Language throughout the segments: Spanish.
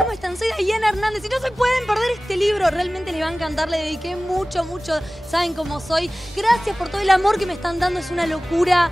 amiga Iana Hernández. Si no se pueden perder este libro, realmente les va a encantar. Le dediqué mucho, mucho. Saben cómo soy. Gracias por todo el amor que me están dando. Es una locura.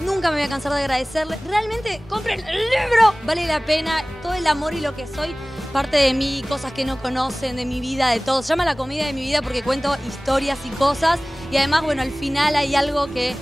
Nunca me voy a cansar de agradecerle. Realmente, compren el libro. Vale la pena. Todo el amor y lo que soy. Parte de mí, cosas que no conocen, de mi vida, de todo. Se llama La comida de mi vida porque cuento historias y cosas. Y además, bueno, al final hay algo que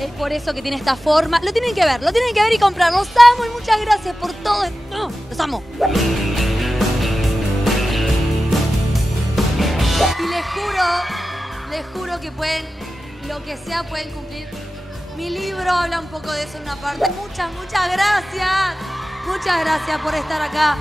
es por eso que tiene esta forma. Lo tienen que ver, lo tienen que ver y comprar. Los amo y muchas gracias por todo. Los amo. Y les juro, les juro que pueden, lo que sea, pueden cumplir. Mi libro habla un poco de eso en una parte. Muchas, muchas gracias. Muchas gracias por estar acá.